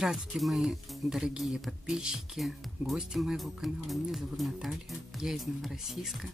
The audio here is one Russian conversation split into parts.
Здравствуйте, мои дорогие подписчики, гости моего канала. Меня зовут Наталья, я из Новороссийска.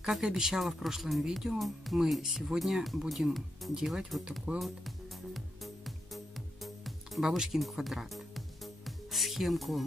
Как и обещала в прошлом видео, мы сегодня будем делать вот такой вот бабушкин квадрат. Схемку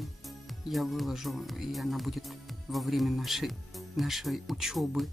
я выложу, и она будет во время нашей, нашей учебы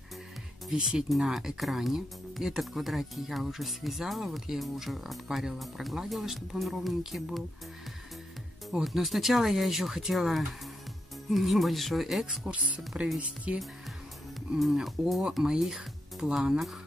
висеть на экране. Этот квадратик я уже связала, вот я его уже отпарила, прогладила, чтобы он ровненький был. Вот, но сначала я еще хотела небольшой экскурс провести о моих планах,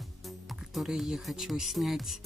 которые я хочу снять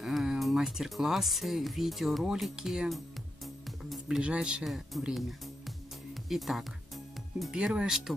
э, мастер-классы, видеоролики в ближайшее время. Итак, первое что,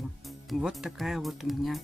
вот такая вот у меня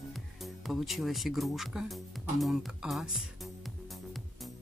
получилась игрушка Among Us.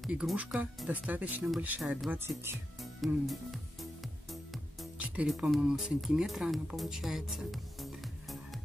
Игрушка достаточно большая, 24, по-моему, сантиметра она получается.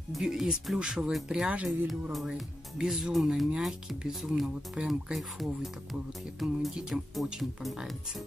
Из плюшевой пряжи велюровой. Безумно мягкий, безумно вот прям кайфовый такой вот. Я думаю, детям очень понравится.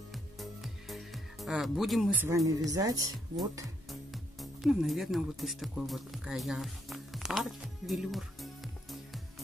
Э, будем мы с вами вязать вот, ну, наверное, вот из такой вот такая я арт велюр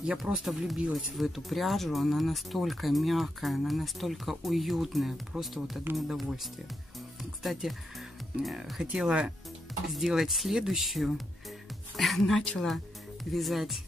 я просто влюбилась в эту пряжу. Она настолько мягкая, она настолько уютная. Просто вот одно удовольствие. Кстати, э, хотела сделать следующую. Начала вязать.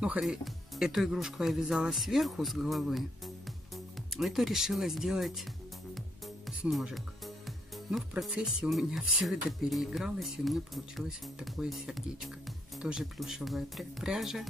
Ну, эту игрушку я вязала сверху, с головы. Эту решила сделать с ножек. Но в процессе у меня все это переигралось, и у меня получилось такое сердечко. Тоже плюшевая пряжа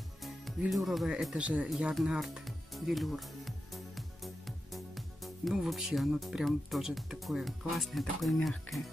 велюровая, это же Ярнард велюр. Ну, вообще, оно прям тоже такое классное, такое мягкое.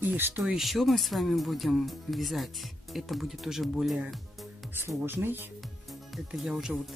И что еще мы с вами будем вязать? Это будет уже более сложный. Это я уже вот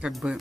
как бы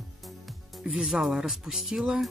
вязала, распустила.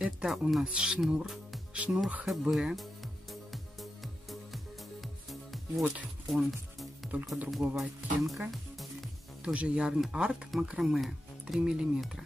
Это у нас шнур, шнур ХБ. Вот он только другого оттенка. Тоже Yarn Art макраме 3 миллиметра.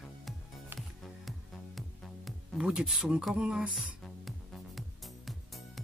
Будет сумка у нас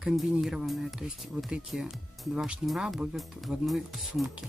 комбинированная, то есть вот эти два шнура будут в одной сумке.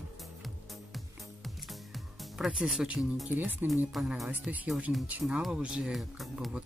Процесс очень интересный, мне понравилось. То есть я уже начинала, уже как бы вот,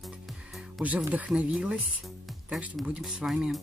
уже вдохновилась. Так что будем с вами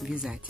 вязать.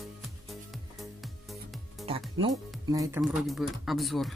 Так, ну, на этом вроде бы обзор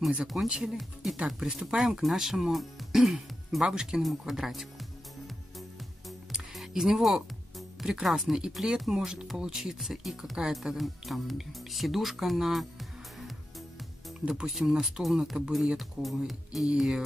мы закончили. Итак, приступаем к нашему бабушкиному квадратику. Из него прекрасно и плед может получиться, и какая-то там сидушка на, допустим, на стол, на табуретку. И,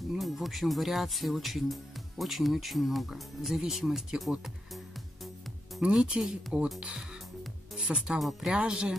ну, в общем, вариаций очень, очень-очень много. В зависимости от нитей, от состава пряжи,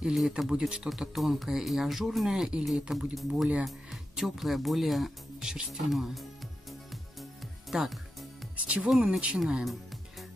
или это будет что-то тонкое и ажурное, или это будет более теплое, более шерстяное. Так, с чего мы начинаем?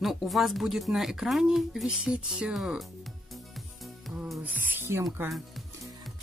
Ну, у вас будет на экране висеть э, э, схемка.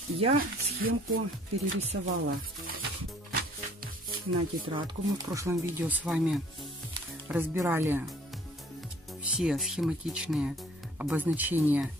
Я схемку перерисовала на тетрадку. Мы в прошлом видео с вами разбирали все схематичные обозначения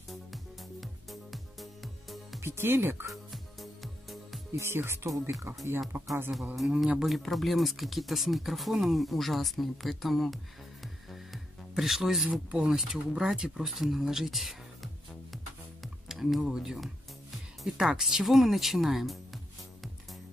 петелек и всех столбиков я показывала. Но у меня были проблемы с какие-то с микрофоном ужасные, поэтому пришлось звук полностью убрать и просто наложить мелодию. Итак, с чего мы начинаем?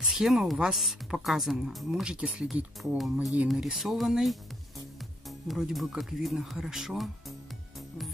Схема у вас показана. Можете следить по моей нарисованной. Вроде бы как видно хорошо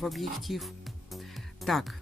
в объектив. Так,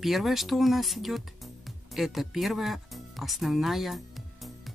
первое, что у нас идет, это первая основная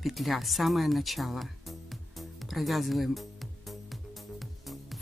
петля, самое начало. Провязываем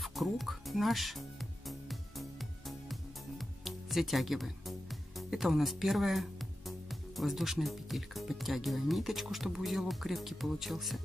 в круг наш, затягиваем. Это у нас первая воздушная петелька. Подтягиваем ниточку, чтобы узелок крепкий получился.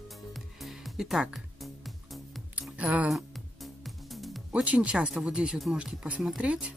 Итак, э, очень часто вот здесь вот можете посмотреть,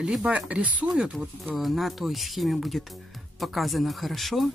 либо рисуют, вот э, на той схеме будет показано хорошо,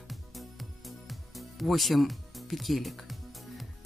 8 петелек.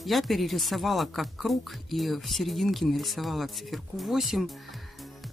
Я перерисовала как круг и в серединке нарисовала циферку 8,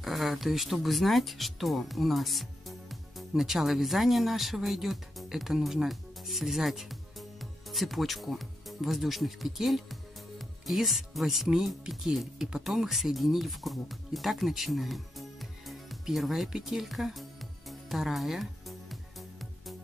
э, то есть чтобы знать, что у нас начало вязания нашего идет, это нужно связать цепочку воздушных петель из 8 петель и потом их соединить в круг. Итак, начинаем. Первая петелька, вторая,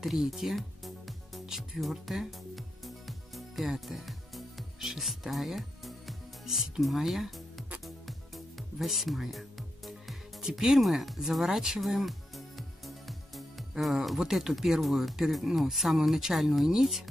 третья, четвертая, пятая, шестая, седьмая, восьмая. Теперь мы заворачиваем э, вот эту первую, пер, ну, самую начальную нить,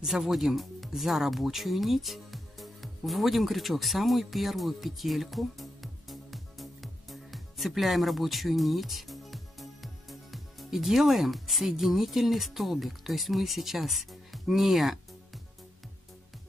заводим за рабочую нить, вводим крючок в самую первую петельку, цепляем рабочую нить и делаем соединительный столбик. То есть мы сейчас не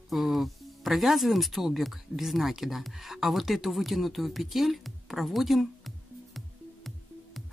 Э, провязываем столбик без накида, а вот эту вытянутую петель проводим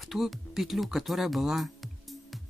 в ту петлю, которая была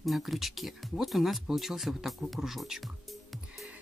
на крючке. Вот у нас получился вот такой кружочек.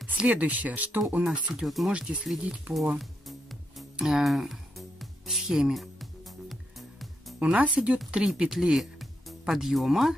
Следующее, что у нас идет, можете следить по э, схеме. У нас идет 3 петли подъема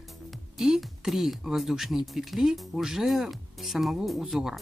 и 3 воздушные петли уже самого узора.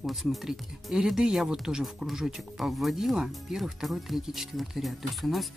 Вот, смотрите. И ряды я вот тоже в кружочек повводила. Первый, второй, третий, четвертый ряд. То есть у нас...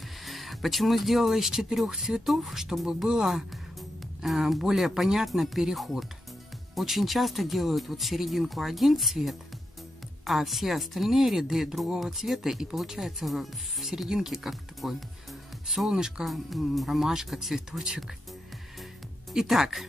Почему сделала из четырех цветов? Чтобы было э, более понятно переход. Очень часто делают вот серединку один цвет, а все остальные ряды другого цвета. И получается в серединке как такой солнышко, ромашка, цветочек. Итак,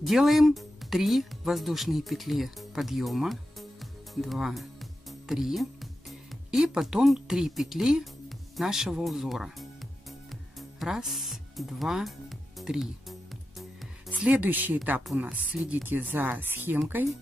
делаем 3 воздушные петли подъема 2, 3 и потом 3 петли нашего узора. Раз, два, три. Следующий этап у нас, следите за схемкой,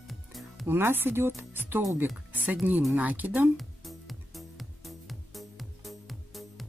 у нас идет столбик с одним накидом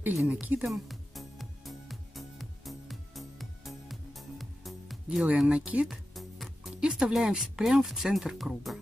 или накидом. Делаем накид и вставляем прямо в центр круга.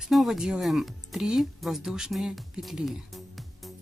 Снова делаем 3 воздушные петли.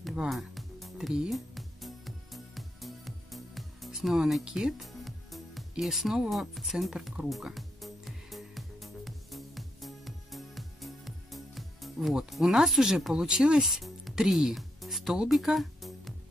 2, 3. Снова накид. И снова в центр круга. Вот, у нас уже получилось 3 столбика,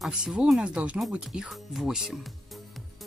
а всего у нас должно быть их 8.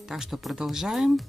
Так что продолжаем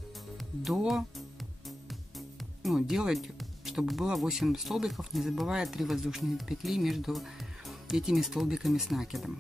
до ну, делать чтобы было 8 столбиков, не забывая 3 воздушные петли между этими столбиками с накидом.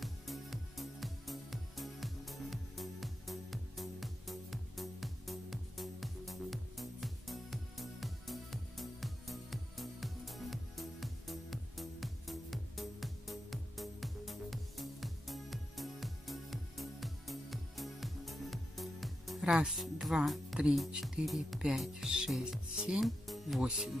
Раз, два, три, четыре, пять, шесть, семь, восемь.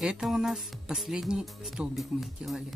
Это у нас последний столбик мы сделали.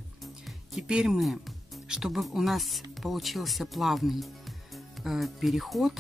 Теперь мы, чтобы у нас получился плавный э, переход,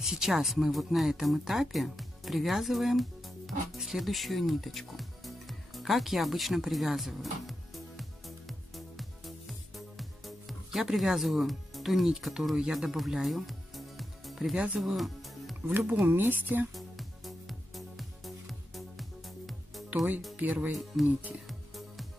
сейчас мы вот на этом этапе привязываем следующую ниточку. Как я обычно привязываю. я привязываю ту нить, которую я добавляю, привязываю в любом месте той первой нити.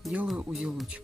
Делаю узелочек.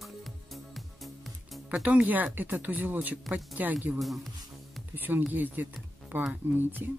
Потом я этот узелочек подтягиваю, то есть он ездит по нити.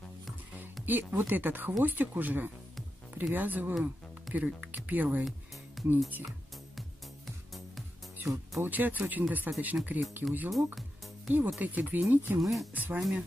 И вот этот хвостик уже привязываю к первой нити. Все, получается очень достаточно крепкий узелок. И вот эти две нити мы с вами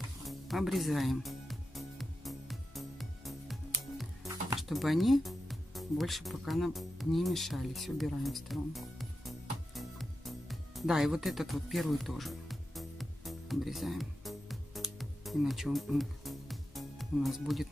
обрезаем, чтобы они больше пока нам не мешались. Убираем в сторонку. Да, и вот этот вот первый тоже обрезаем. Иначе он, он у нас будет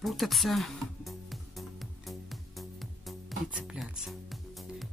путаться и цепляться.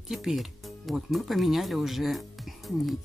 Теперь, вот мы поменяли уже нить.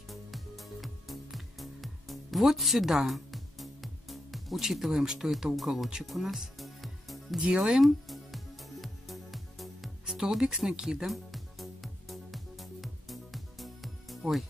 Вот сюда, учитываем, что это уголочек у нас, делаем столбик с накидом. Ой,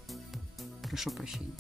прошу прощения.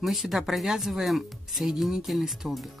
Мы сюда провязываем соединительный столбик.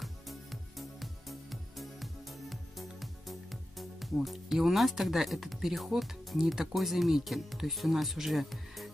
Вот. И у нас тогда этот переход не такой заметен. То есть у нас уже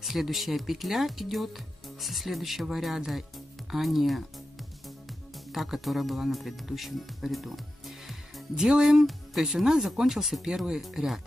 следующая петля идет со следующего ряда, а не та, которая была на предыдущем ряду. Делаем, то есть у нас закончился первый ряд.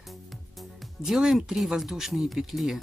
Делаем 3 воздушные петли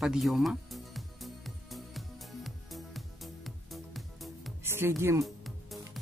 подъема. Следим,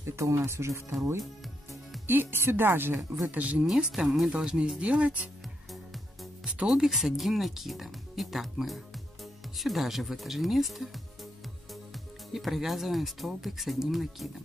это у нас уже второй. И сюда же, в это же место мы должны сделать столбик с одним накидом. Итак, мы сюда же, в это же место и провязываем столбик с одним накидом.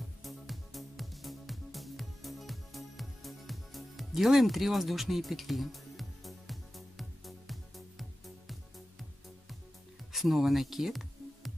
Делаем 3 воздушные петли. Снова накид.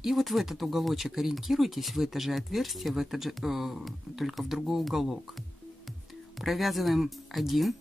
И вот в этот уголочек ориентируйтесь, в это же отверстие, в этот же, э, только в другой уголок. Провязываем один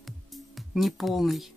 неполный.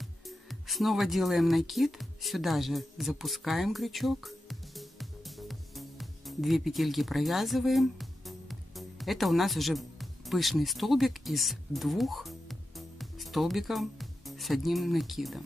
Снова делаем накид. Сюда же запускаем крючок. Две петельки провязываем. Это у нас уже пышный столбик из двух столбиком с одним накидом.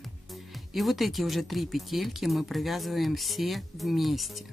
И вот эти уже три петельки мы провязываем все вместе.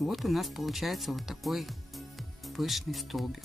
Вот у нас получается вот такой пышный столбик.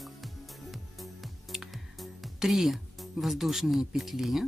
Три воздушные петли.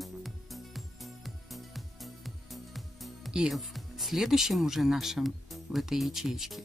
И в следующем уже нашем, в этой ячейке,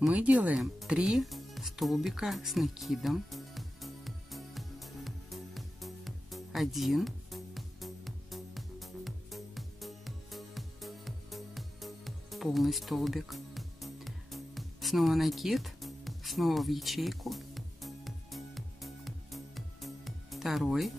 мы делаем 3 столбика с накидом. Один. Полный столбик. Снова накид снова в ячейку. Второй.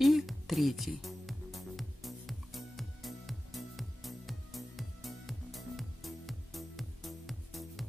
И третий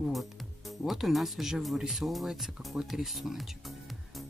вот вот у нас уже вырисовывается какой-то рисуночек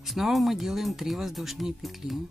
Снова мы делаем 3 воздушные петли.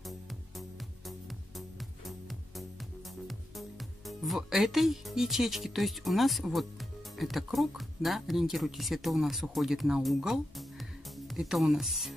В этой ячейке, то есть у нас вот это круг, да, ориентируйтесь, это у нас уходит на угол. Это у нас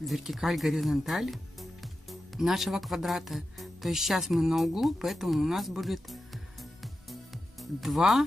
вертикаль, горизонталь нашего квадрата. То есть сейчас мы на углу, поэтому у нас будет два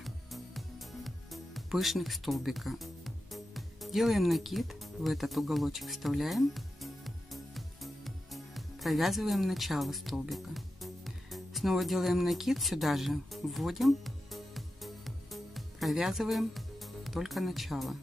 пышных столбика. Делаем накид в этот уголочек вставляем, провязываем начало столбика. Снова делаем накид, сюда же вводим, провязываем только начало,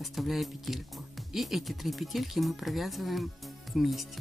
оставляя петельку. И эти три петельки мы провязываем вместе.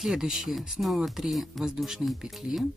Следующие. Снова 3 воздушные петли,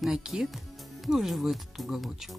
накид. И уже в этот уголочек.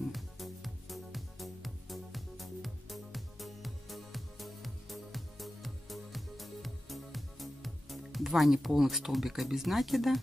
Два неполных столбика без накида.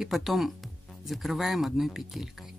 И потом закрываем одной петелькой.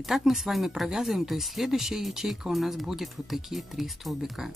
И так мы с вами провязываем, то есть следующая ячейка у нас будет вот такие три столбика.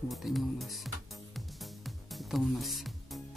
Вот они у нас. Это у нас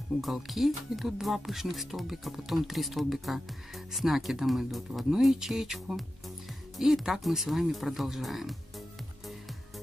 уголки идут два пышных столбика, потом три столбика с накидом идут в одну ячеечку. И так мы с вами продолжаем.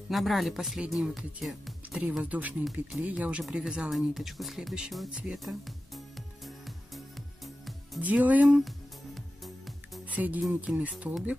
Набрали последние вот эти три воздушные петли. Я уже привязала ниточку следующего цвета. Делаем соединительный столбик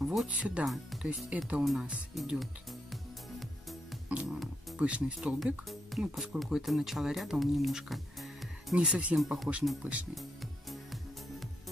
вот сюда. То есть это у нас идет пышный столбик. Ну, поскольку это начало ряда, он немножко не совсем похож на пышный.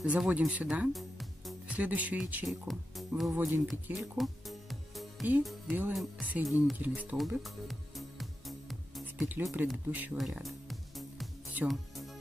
Заводим сюда, в следующую ячейку, выводим петельку и делаем соединительный столбик с петлей предыдущего ряда. Все,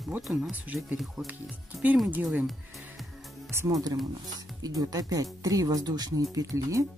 вот у нас уже переход есть. Теперь мы делаем, смотрим у нас, идет опять 3 воздушные петли,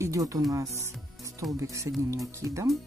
идет у нас столбик с одним накидом,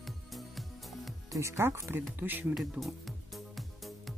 то есть как в предыдущем ряду.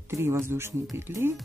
3 воздушные петли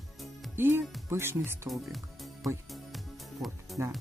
и пышный столбик. Ой, вот, да,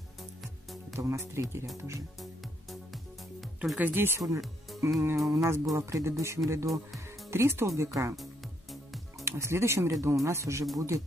это у нас третий ряд уже. Только здесь у нас было в предыдущем ряду 3 столбика, в следующем ряду у нас уже будет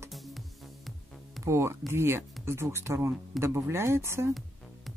по 2 с двух сторон добавляется.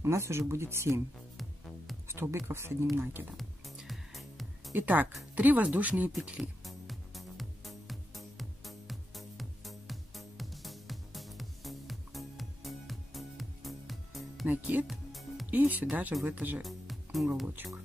У нас уже будет 7 столбиков с одним накидом. Итак, 3 воздушные петли. Накид и сюда же в это же уголочек.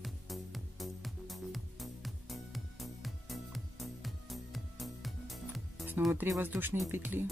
Снова 3 воздушные петли.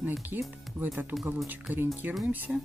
Накид. В этот уголочек ориентируемся.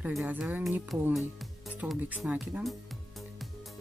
Провязываем неполный столбик с накидом.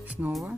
Снова.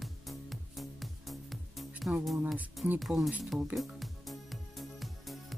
Снова у нас неполный столбик.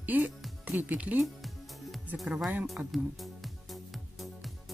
И 3 петли закрываем одной.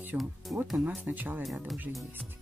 Все вот у нас начало ряда уже есть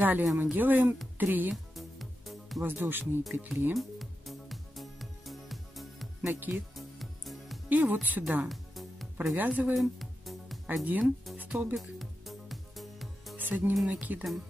Далее мы делаем 3 воздушные петли, накид, и вот сюда провязываем один столбик с одним накидом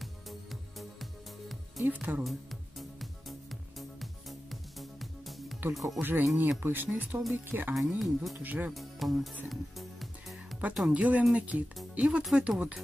и второй. Только уже не пышные столбики, а они идут уже полноценные. Потом делаем накид. И вот в эту вот,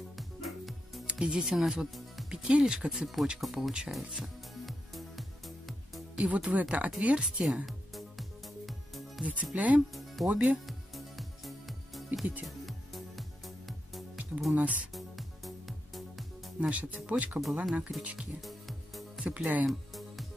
здесь у нас вот петелечка, цепочка получается. И вот в это отверстие зацепляем обе, видите, чтобы у нас наша цепочка была на крючке. Цепляем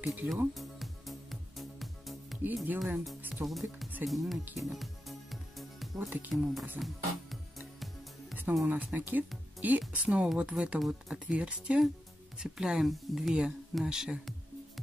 петлю и делаем столбик с одним накидом. Вот таким образом. Снова у нас накид и снова вот в это вот отверстие цепляем две наши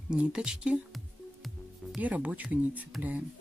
ниточки и рабочую нить цепляем.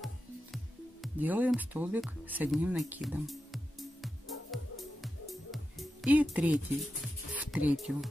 Делаем столбик с одним накидом. И третий в третью.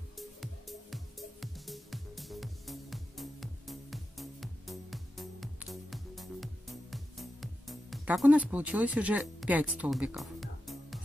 Так у нас получилось уже 5 столбиков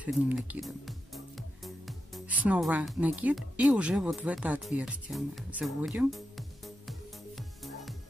с одним накидом снова накид и уже вот в это отверстие мы заводим.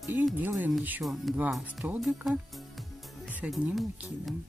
И делаем еще два столбика с одним накидом.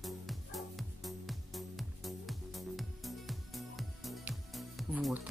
Вот.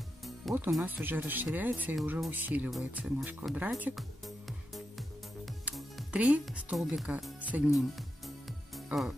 Вот у нас уже расширяется и уже усиливается наш квадратик. 3 столбика с одним э,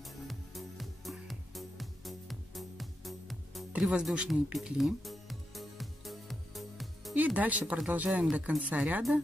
3 воздушные петли и дальше продолжаем до конца ряда.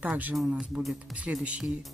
Также у нас будет следующие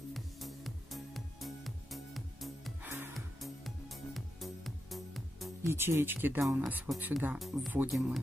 ячеечки, да, у нас вот сюда вводим мы.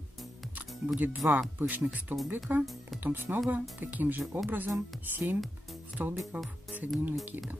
Будет два пышных столбика, потом снова таким же образом 7 столбиков с одним накидом.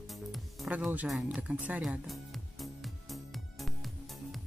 Продолжаем до конца ряда.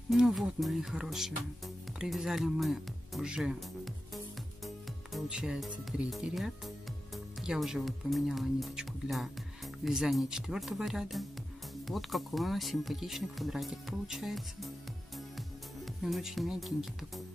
Ну вот, мои хорошие, привязали мы уже получается третий ряд. Я уже вот поменяла ниточку для вязания четвертого ряда. Вот какой у нас симпатичный квадратик получается. Он очень мягенький такой.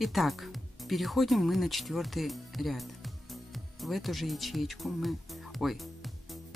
Итак, переходим мы на четвертый ряд. В эту же ячеечку мы, ой,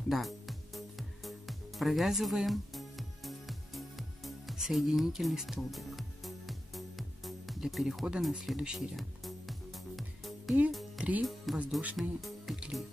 да, провязываем соединительный столбик для перехода на следующий ряд и 3 воздушные петли.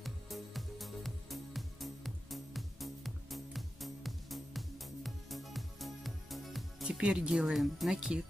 Теперь делаем накид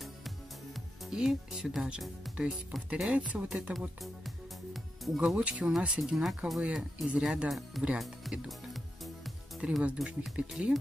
и сюда же. То есть повторяется вот это вот. Уголочки у нас одинаковые из ряда в ряд идут. 3 воздушных петли.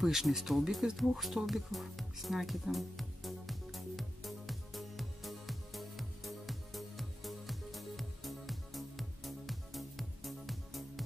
Пышный столбик из двух столбиков с накидом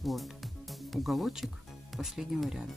вот. Уголочек последнего ряда.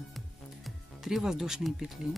3 воздушные петли.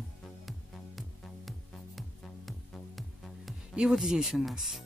И вот здесь у нас.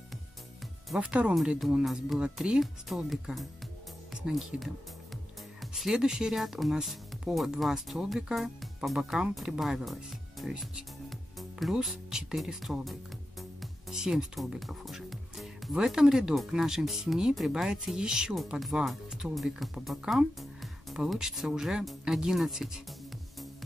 Во втором ряду у нас было 3 столбика с накидом. Следующий ряд у нас по 2 столбика по бокам прибавилось. То есть плюс 4 столбика. 7 столбиков уже. В этом ряду к нашим 7 прибавится еще по 2 столбика по бокам. Получится уже 11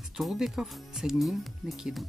столбиков с одним накидом.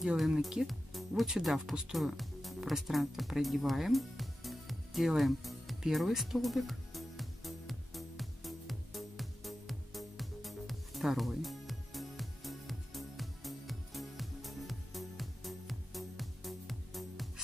Делаем накид. Вот сюда в пустое пространство продеваем. Делаем первый столбик. Второй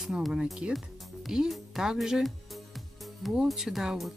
снова накид и также вот сюда вот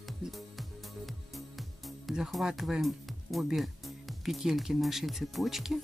захватываем обе петельки нашей цепочки.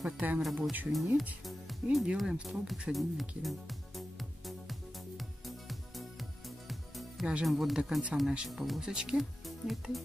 Хватаем рабочую нить и делаем столбик с одним накидом. Вяжем вот до конца нашей полосочки этой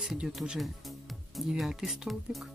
нас идет уже девятый столбик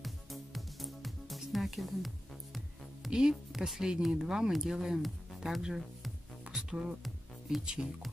с накидом. И последние два мы делаем также пустую ячейку.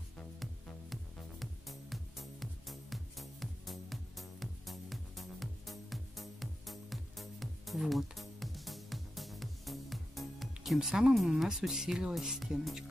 Вот. Тем самым у нас усилилась стеночка.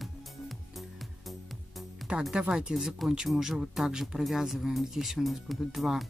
Так, давайте закончим уже вот так же провязываем. Здесь у нас будут два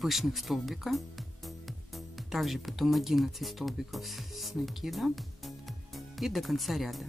пышных столбика. Также потом 11 столбиков с накидом. И до конца ряда.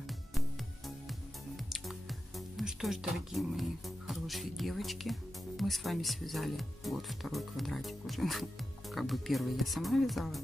Ну что ж, дорогие мои хорошие девочки, мы с вами связали вот второй квадратик уже. Как бы первый я сама вязала,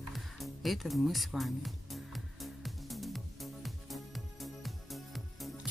этот мы с вами.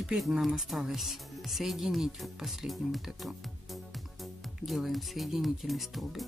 теперь нам осталось соединить вот последнюю вот эту делаем соединительный столбик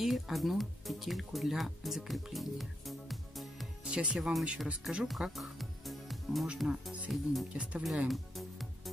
и одну петельку для закрепления. Сейчас я вам еще расскажу как можно соединить. Оставляем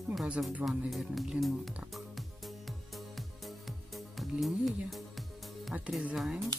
ну, раза в два наверное длину так подлиннее. Отрезаем.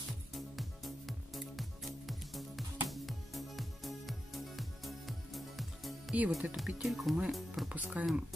И вот эту петельку мы пропускаем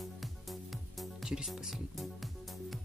через последнюю.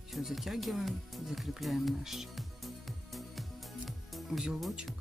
Все затягиваем, закрепляем наш узелочек.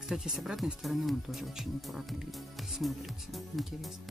Кстати, с обратной стороны он тоже очень аккуратно смотрится. Интересно.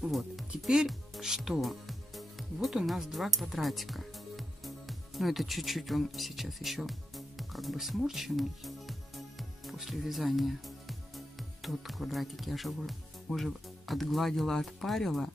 Вот. Теперь что? Вот у нас два квадратика. Но это чуть-чуть он сейчас еще как бы сморщенный после вязания тот квадратик я же уже отгладила, отпарила.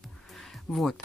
Вот.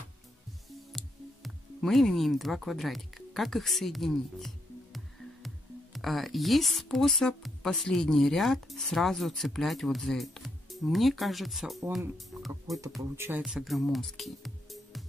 Мы имеем два квадратика. Как их соединить? А, есть способ последний ряд сразу цеплять вот за эту. Мне кажется, он какой-то получается громоздкий.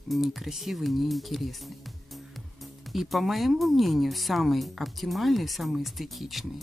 Некрасивый, неинтересный. И по моему мнению, самый оптимальный, самый эстетичный,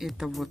это вот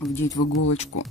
вдеть в иголочку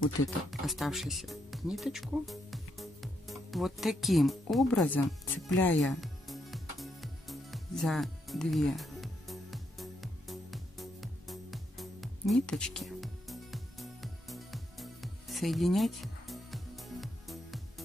вот эту оставшуюся ниточку. Вот таким образом, цепляя за две ниточки, соединять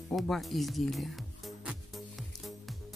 оба изделия,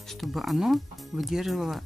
чтобы оно выдерживало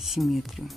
симметрию.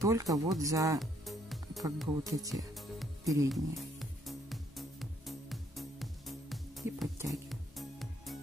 Только вот за как бы вот эти передние. И подтягиваем.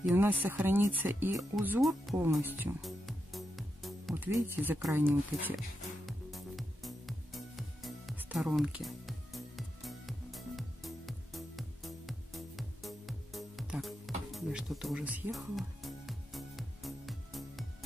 И у нас сохранится и узор полностью. Вот видите, за крайние вот эти сторонки. Так, я что-то уже съехала.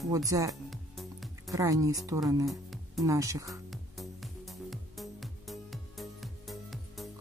Вот за крайние стороны наших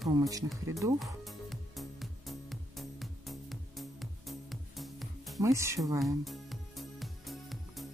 кромочных рядов мы сшиваем.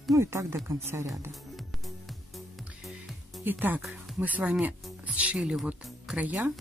Ну и так до конца ряда. Итак, мы с вами сшили вот края.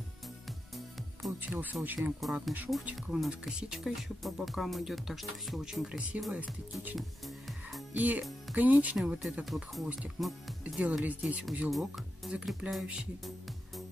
Получился очень аккуратный шовчик. У нас косичка еще по бокам идет, так что все очень красиво, эстетично. И конечный вот этот вот хвостик мы сделали здесь узелок закрепляющий.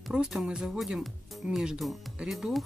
Просто мы заводим между рядов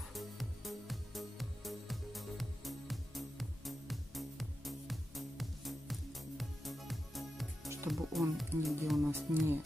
чтобы он нигде у нас не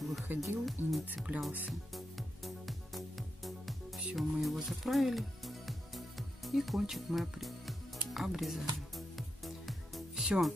выходил и не цеплялся. Все, мы его заправили. И кончик мы обрезаем. Все.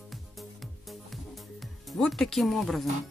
Вот таким образом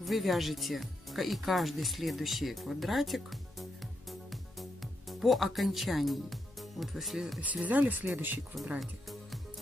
вы вяжете и каждый следующий квадратик по окончании. Вот вы связали следующий квадратик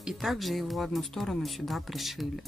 и также его одну сторону сюда пришили.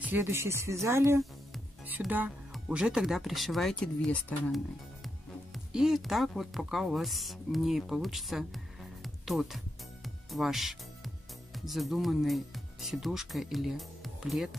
Следующий связали сюда, уже тогда пришиваете две стороны. И так вот, пока у вас не получится тот ваш задуманный сидушка или плед.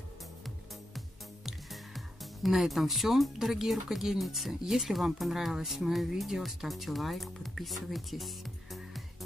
На этом все, дорогие рукодельницы. Если вам понравилось мое видео, ставьте лайк, подписывайтесь.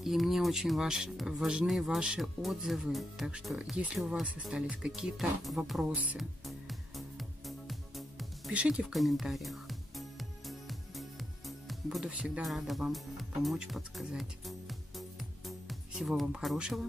И мне очень ваш, важны ваши отзывы. Так что, если у вас остались какие-то вопросы, пишите в комментариях. Буду всегда рада вам помочь, подсказать. Всего вам хорошего,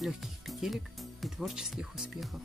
легких петелек и творческих успехов.